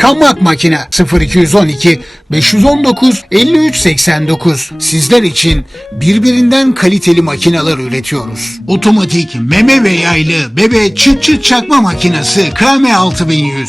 Kammak Makine 0212 519 5389 sizler için birbirinden kaliteli makineler üretiyoruz. Otomatik meme ve yaylı bebe çıt çıt çakma makinesi KM6100.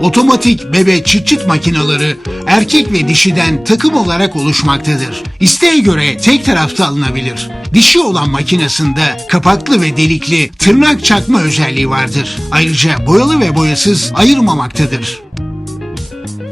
Otomatik bebe çıt çıt makineleri erkek ve dişiden takım olarak oluşmaktadır. İsteğe göre tek tarafta alınabilir. Dişi olan makinesinde kapaklı ve delikli tırnak çakma özelliği vardır. Ayrıca boyalı ve boyasız ayırmamaktadır.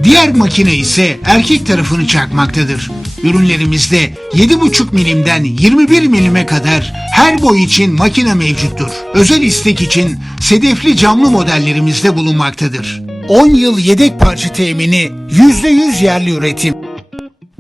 Diğer makine ise erkek tarafını çakmaktadır. Ürünlerimizde 7,5 milimden 21 milime kadar her boy için makine mevcuttur. Özel istek için sedefli camlı modellerimizde bulunmaktadır. 10 yıl yedek parça temini, %100 yerli üretim.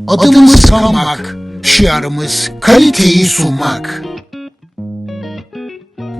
Adımız Kammak, şiarımız kaliteyi sunmak.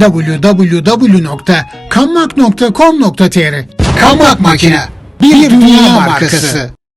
www.kammak.com.tr Kammak Makine, bir dünya markası.